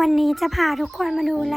วันนี้จะพาทุกคนมาดูแล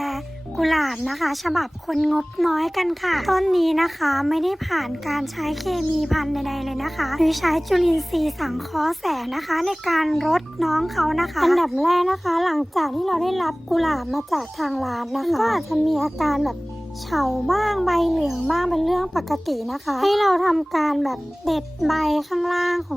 กุหลาบนะคะ ฉบับคนงบน้อยกันค่ะ ต้นนี้นะคะไม่ได้ผ่านการใช้เคมีพันใดๆเลยนะคะ หรือใช้จุลินทรีย์สังเคราะห์แสงนะคะ ในการรดน้องเขานะคะ อันดับแรกนะคะ หลังจากที่เราได้รับกุหลาบมาจากทางร้านนะคะ ก็อาจจะมีอาการแบบเฉาบ้างใบเหลืองบ้างเป็นเรื่องปกตินะคะ ให้เราทำการแบบเด็ดใบข้างล่างของ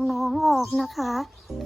อกนะคะ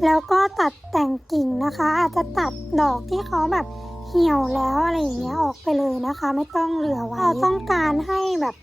แล้วก็ตัดแต่งกิ่งนะคะ อาจจะตัดดอกที่เขาแบบเหี่ยวแล้วอะไรอย่างเงี้ยออกไปเลยนะคะ ไม่ต้องเหลือไว้เราต้องการให้แบบ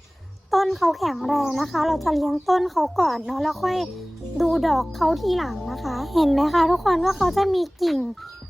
ต้นเขาแข็งแรงนะคะ เราจะเลี้ยงต้นเขาก่อนเนาะแล้วค่อยดูดอกเขาทีหลังนะคะ เห็นไหมคะ ทุกคนว่าเขาจะมีกิ่ง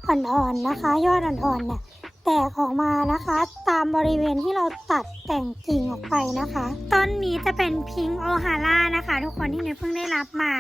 อ่อนๆนะคะ ยอดอ่อนๆเนี่ยแตกออกมานะคะ ตามบริเวณที่เราตัดแต่งกิ่งออกไปนะคะ ต้นนี้จะเป็นพิงโอฮาร่านะคะ ทุกคนที่เนยเพิ่งได้รับมา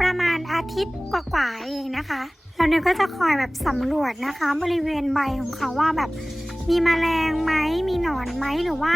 ประมาณ อาทิตย์กว่าๆเองนะคะแล้วเนี่ยก็จะคอยแบบสำรวจนะคะ บริเวณใบของเขาว่าแบบมีแมลงไหมมีหนอนไหมหรือว่า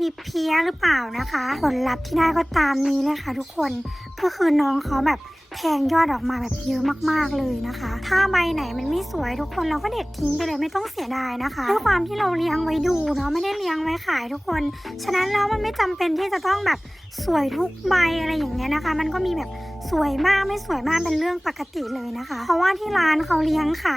มีเพี้ยหรือเปล่านะคะ ผลลัพธ์ที่ได้ก็ตามนี้เลยค่ะทุกคนก็คือน้องเขาแบบแทงยอดออกมาแบบเยอะมากๆเลยนะคะ ถ้าใบไหนมันไม่สวยทุกคนเราก็เด็ดทิ้งไปเลยไม่ต้องเสียดายนะคะด้วยความที่เราเลี้ยงไว้ดูเนาะไม่ได้เลี้ยงไว้ขายทุกคน ฉะนั้นแล้วมันไม่จำเป็นที่จะต้องแบบสวยทุกใบอะไรอย่างเงี้ยนะคะ มันก็มีแบบ สวยมากไม่สวยมากเป็นเรื่องปกติเลยนะคะ เพราะว่าที่ร้านเขาเลี้ยงขา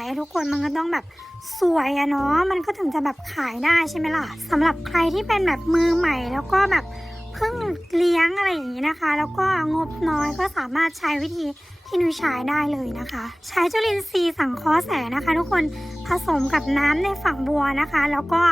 ยทุกคนมันก็ต้องแบบสวยอะเนาะมันก็ถึงจะแบบขายได้ใช่ไหมล่ะสำหรับใครที่เป็นแบบมือใหม่แล้วก็แบบเพิ่งเลี้ยงอะไรอย่างนี้นะคะ แล้วก็งบน้อยก็สามารถใช้วิธีที่นุ้ยใช้ได้เลยนะคะ ใช้จุลินทรีย์สังเคราะห์แสงนะคะ ทุกคนผสมกับน้ำในฝักบัวนะคะ แล้วก็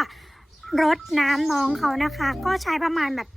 รดน้ำน้องเขานะคะ ก็ใช้ประมาณแบบ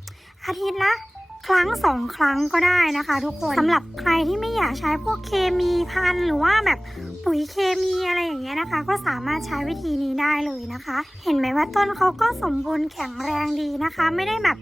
อาทิตย์ละ ครั้งสองครั้งก็ได้นะคะทุกคนสำหรับใครที่ไม่อยากใช้พวกเคมีพันหรือว่าแบบปุ๋ยเคมีอะไรอย่างเงี้ยนะคะ ก็สามารถใช้วิธีนี้ได้เลยนะคะ เห็นไหมว่าต้นเขาก็สมบูรณ์แข็งแรงดีนะคะ ไม่ได้แบบ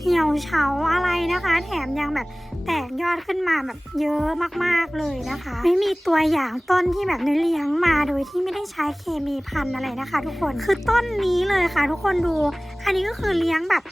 เหี่ยวเฉาอะไรนะคะ แถมยังแบบแตกยอดขึ้นมาแบบเยอะมากๆเลยนะคะ ไม่มีตัวอย่างต้นที่แบบเนเลี้ยงมาโดยที่ไม่ได้ใช้เคมีพันอะไรนะคะ ทุกคนคือต้นนี้เลยค่ะ ทุกคนดู อันนี้ก็คือเลี้ยงแบบ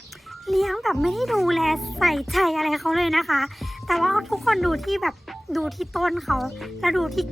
เลี้ยงแบบไม่ได้ดูแลใส่ใจอะไรเขาเลยนะคะ แต่ว่าทุกคนดูที่แบบดูที่ต้นเขาแล้วดูที่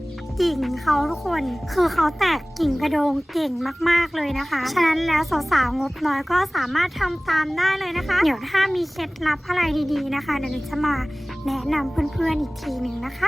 กิ่งเขาทุกคน คือเขาแตกกิ่งกระโดงเก่งมากๆเลยนะคะ ฉะนั้นแล้วสาวๆงบน้อยก็สามารถทำตามได้เลยนะคะ เดี๋ยวถ้ามีเคล็ดลับอะไรดีๆนะคะเดี๋ยวหนูจะมาแนะนำเพื่อนๆอีกทีหนึ่งนะคะ